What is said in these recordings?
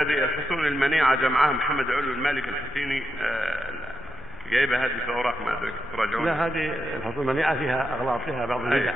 هذه الفصول المنيعة جمعها محمد علو المالك الحسيني آه، جايبة هذه في أوراق ما أدري تراجعون لا هذه الفصول المنيعة فيها أغلاط فيها بعض البدع. أيوة.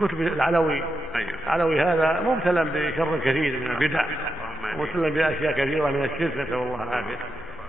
كتب العلوي. أيوه. العلوي هذا مبتلى بشر كثير من البدع. مبتلى بأشياء كثيرة من الشرك نسأل الله العافية.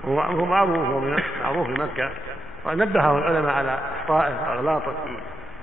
وهو هو معروف معروف في مكة. ونبهه العلماء على أخطائه وأغلاطه.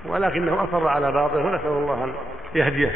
ولكنه أصر على باطله ونسأل الله أن يهديه.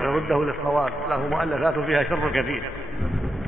ويرده للصواب. له مؤلفات فيها شر كثير.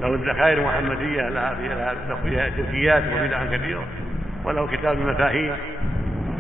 له الذخائر المحمدية لها فيها فيها شركيات وبدع كثيرة وله كتاب المفاهيم.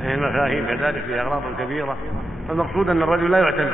المفاهيم كذلك فيها أغراض كبيرة. فالمقصود أن الرجل لا يعتمد.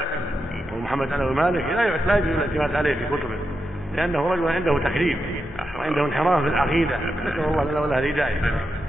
ومحمد علي المالكي لا لا يجوز الاعتماد عليه في كتبه. لأنه رجل عنده تكذيب وعنده انحراف في العقيدة. نسأل الله لنا وله الهداية.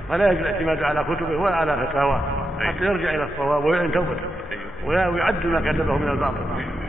فلا يجوز الاعتماد على كتبه ولا على فتاواه. حتى يرجع إلى الصواب ويعلن توبته. ويعدل ما كتبه من الباطل.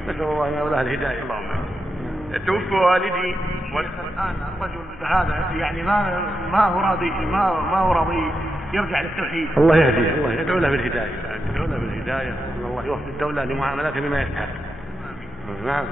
نسأل الله لنا وله الهداية. توفي والدي. الآن الرجل هذا يعني ما ما هو راضي ما ما هو راضي يرجع للتوحيد. الله يهديه. الله يدعو له بالهداية. يدعو له بالهداية. أن الله يوفق الدولة لمعاملته بما يستحق نعم.